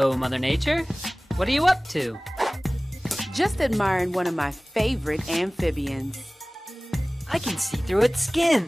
Hello, Mother Nature. What are you up to? Just admiring one of my favorite amphibians. I can see through its skin.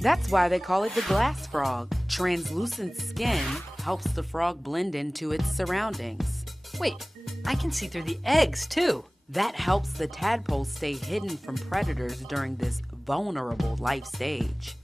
That's why they call it the glass frog. Translucent skin helps the frog blend into its surroundings. Wait, I can see through the eggs too. That helps the tadpole stay hidden from predators during this vulnerable life stage.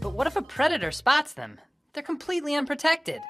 But what if a predator spots them? They're completely unprotected.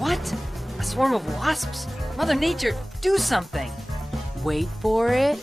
What? A swarm of wasps? Mother Nature, do something! Wait for it.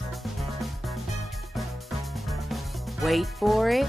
Wait for it.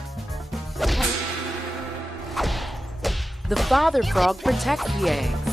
The father frog protects the eggs.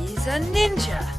He's a ninja!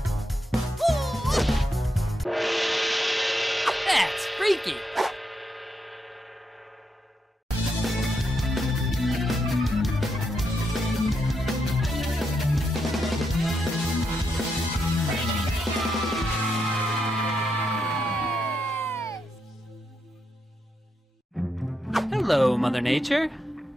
Mother Nature.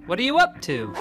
What are you up to?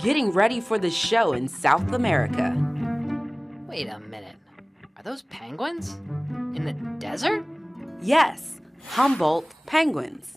Getting ready for the show in South America. Wait a minute. Are those penguins? In the desert? Yes, Humboldt penguins.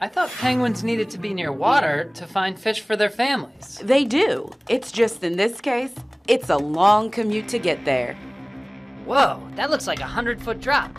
I thought penguins needed to be near water to find fish for their families. They do. It's just in this case, it's a long commute to get there. Whoa, that looks like a hundred foot drop.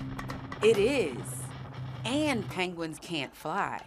It is. And penguins can't fly.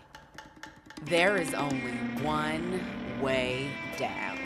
There is only one way down.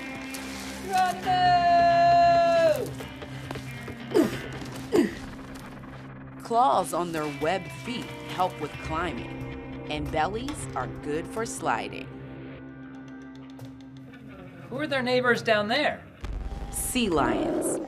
Claws on their webbed feet help with climbing, and bellies are good for sliding. Who are their neighbors down there? Sea lions.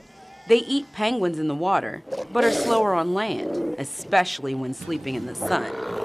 They eat penguins in the water, but are slower on land, especially when sleeping in the sun.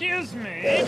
Excuse me.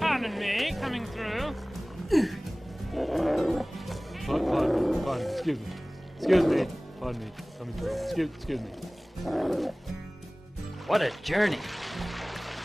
Pardon me, coming through. Pardon, pardon, pardon, excuse me. Excuse me. Pardon me. Coming through. Excuse, excuse me. What a journey.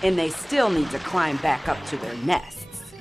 And they still need to climb back up to their nests.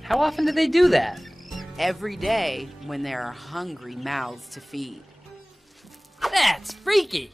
How often do they do that? Every day when there are hungry mouths to feed. That's freaky.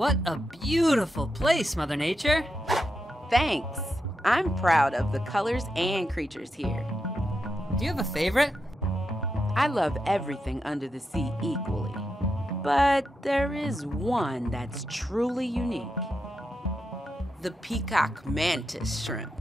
What a beautiful place, Mother Nature. Thanks. I'm proud of the colors and creatures here. Do you have a favorite? I love everything under the sea equally. But there is one that's truly unique the peacock mantis shrimp.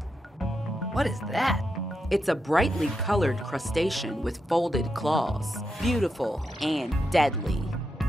What is that? It's a brightly colored crustacean with folded claws, beautiful and deadly.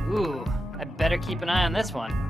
Ooh, I better keep an eye on this one.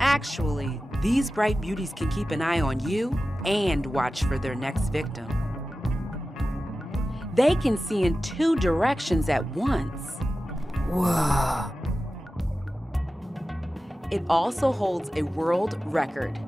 Actually, these bright beauties can keep an eye on you and watch for their next victim. They can see in two directions at once. Whoa. It also holds a world record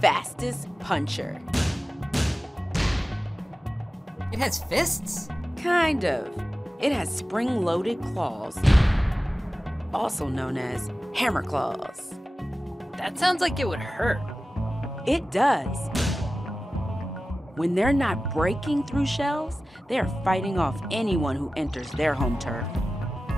fastest puncher. It has fists? Kind of. It has spring loaded claws, also known as hammer claws. That sounds like it would hurt. It does. When they're not breaking through shells, they are fighting off anyone who enters their home turf.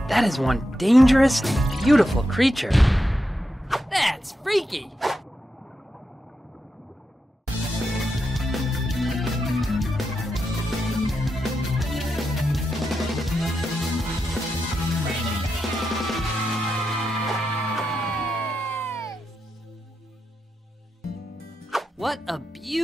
That is one dangerous beautiful creature. That's freaky.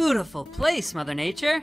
Beautiful place, Mother Nature.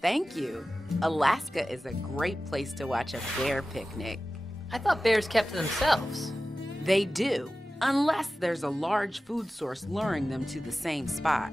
Thank you. Alaska is a great place to watch a bear picnic. I thought bears kept to themselves. They do, unless there's a large food source luring them to the same spot.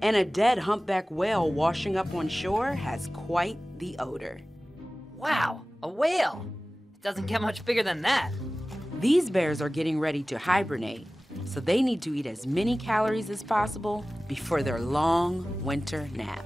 And a dead humpback whale washing up on shore has quite the odor. Wow, a whale. It doesn't get much bigger than that. These bears are getting ready to hibernate, so they need to eat as many calories as possible before their long winter nap.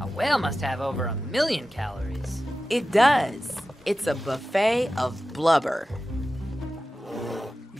A whale must have over a million calories. It does. It's a buffet of blubber.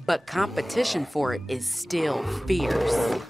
But competition for it is still fierce.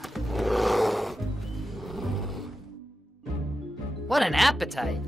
What an appetite.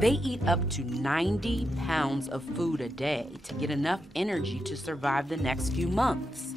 They eat up to 90 pounds of food a day to get enough energy to survive the next few months.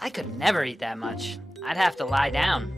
I could never eat that much. I'd have to lie down.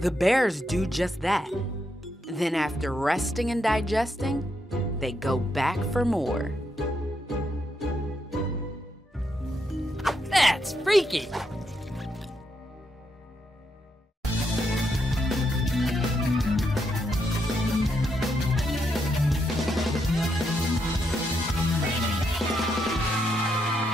The bears do just that. Then, after resting and digesting, they go back for more. That's freaky.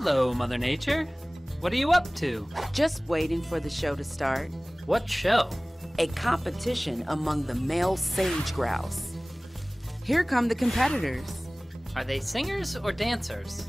Hello, Mother Nature. What are you up to? Just waiting for the show to start. What show? A competition among the male sage grouse. Here come the competitors. Are they singers or dancers?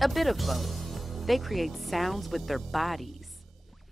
A bit of both. They create sounds with their bodies.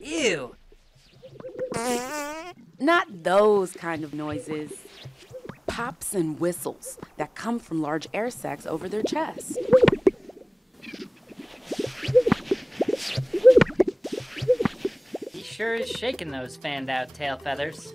Ew. Not those kind of noises. Pops and whistles that come from large air sacs over their chest. Sure is shaking those fanned out tail feathers.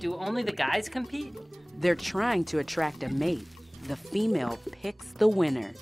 Do only the guys compete? They're trying to attract a mate. The female picks the winner.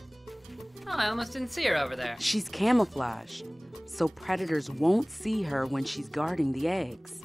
Oh, I almost didn't see her over there. She's camouflaged, so predators won't see her when she's guarding the eggs.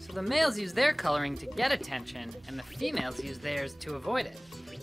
So the males use their coloring to get attention, and the females use theirs to avoid it.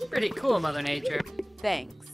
Pretty cool, Mother Nature. Thanks.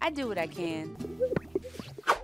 I do what I can.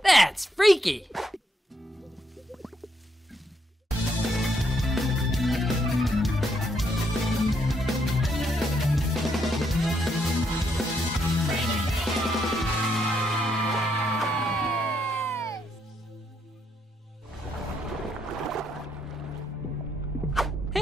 That's freaky!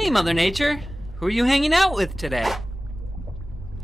Hey, Mother Nature. Who are you hanging out with today?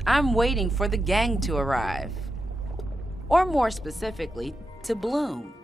I'm waiting for the gang to arrive. Or more specifically, to bloom.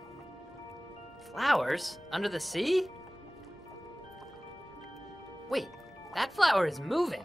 Flowers? Under the sea? Wait, that flower is moving.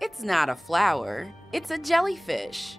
It's not a flower, it's a jellyfish.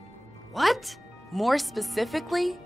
What? More specifically,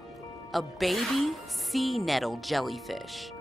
a baby sea nettle jellyfish.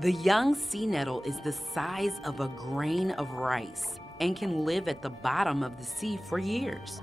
The young sea nettle is the size of a grain of rice and can live at the bottom of the sea for years.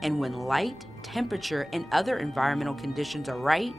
And when light, temperature, and other environmental conditions are right,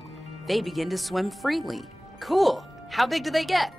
they begin to swim freely. Cool. How big do they get?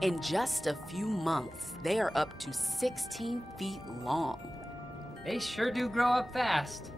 In just a few months, they are up to 16 feet long. They sure do grow up fast.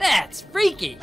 That's freaky!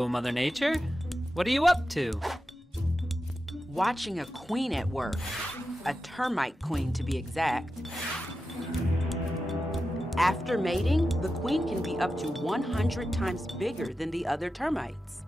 Hello, Mother Nature. What are you up to? Watching a queen at work, a termite queen to be exact. After mating, the queen can be up to 100 times bigger than the other termites.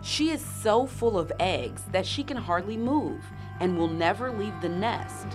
She is so full of eggs that she can hardly move and will never leave the nest.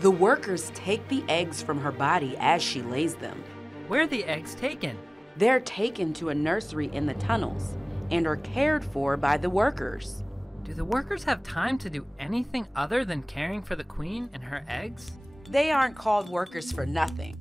The workers take the eggs from her body as she lays them. Where are the eggs taken? They're taken to a nursery in the tunnels and are cared for by the workers. Do the workers have time to do anything other than caring for the queen and her eggs? They aren't called workers for nothing.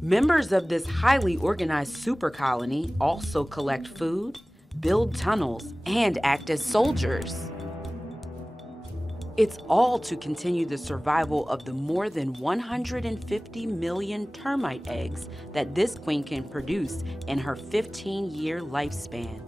Members of this highly organized super colony also collect food, build tunnels, and act as soldiers. It's all to continue the survival of the more than 150 million termite eggs that this queen can produce in her 15 year lifespan.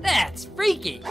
That's freaky!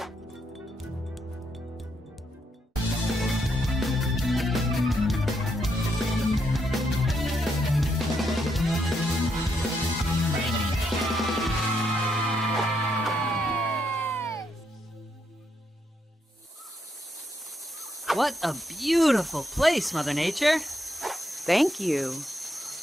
What a beautiful place, Mother Nature. Thank you.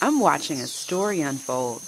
I'm watching a story unfold.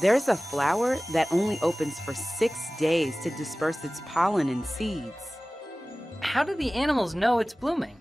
There's a flower that only opens for six days to disperse its pollen and seeds. How do the animals know it's blooming?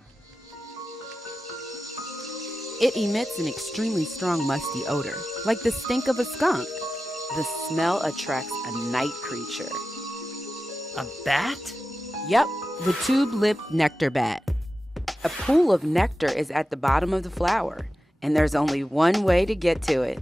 It emits an extremely strong musty odor, like the stink of a skunk. The smell attracts a night creature. A bat? Yep, the tube lipped nectar bat. A pool of nectar is at the bottom of the flower, and there's only one way to get to it.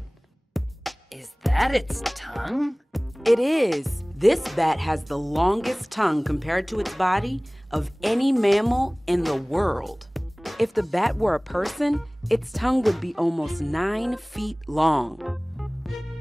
Is that its tongue? It is. This bat has the longest tongue compared to its body of any mammal in the world. If the bat were a person, its tongue would be almost nine feet long.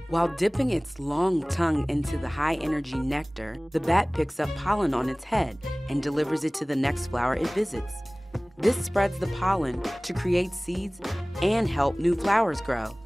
While dipping its long tongue into the high energy nectar, the bat picks up pollen on its head and delivers it to the next flower it visits. This spreads the pollen to create seeds and help new flowers grow.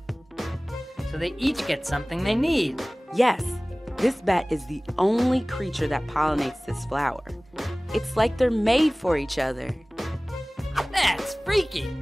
So they each get something they need. Yes, this bat is the only creature that pollinates this flower. It's like they're made for each other. That's freaky.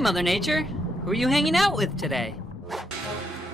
Hey, Mother Nature. Who are you hanging out with today?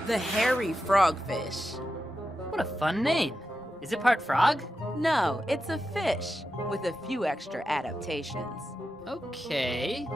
The hairy frogfish. What a fun name. Is it part frog? No, it's a fish with a few extra adaptations. Okay.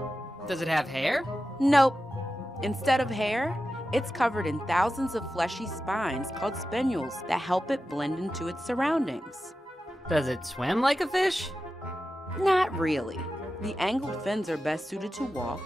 Does it have hair? Nope. Instead of hair, it's covered in thousands of fleshy spines called spinules that help it blend into its surroundings. Does it swim like a fish? Not really. The angled fins are best suited to walk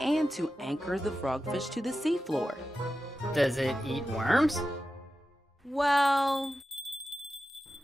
and to anchor the frogfish to the seafloor. Does it eat worms? Well,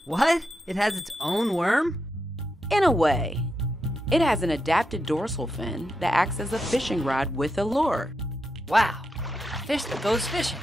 What? It has its own worm? in a way. It has an adapted dorsal fin that acts as a fishing rod with a lure. Wow. A fish that goes fishing.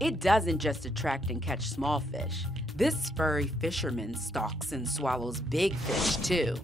It doesn't just attract and catch small fish. This furry fisherman stalks and swallows big fish too.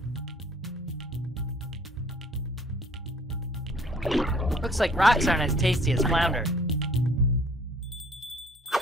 Looks like rocks aren't as tasty as flounder.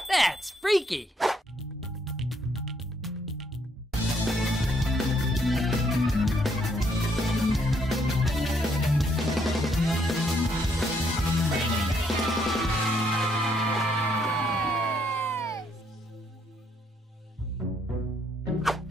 That's freaky!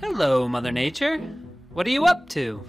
Hello, Mother Nature. What are you up to?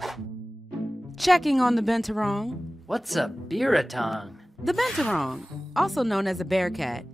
Checking on the binturong. What's a biratong? The binturong, also known as a bear cat,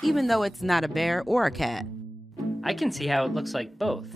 even though it's not a bear or a cat. I can see how it looks like both.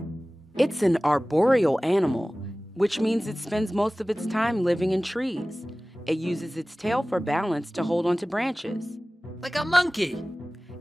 It's an arboreal animal, which means it spends most of its time living in trees. It uses its tail for balance to hold onto branches. Like a monkey!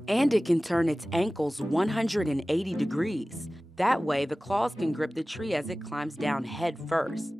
And it can turn its ankles 180 degrees. That way, the claws can grip the tree as it climbs down head first.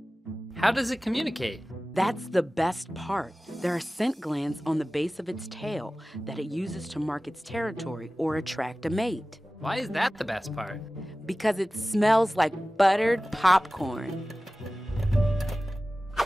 How does it communicate? That's the best part. There are scent glands on the base of its tail that it uses to mark its territory or attract a mate. Why is that the best part? Because it smells like buttered popcorn.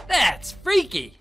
That's freaky!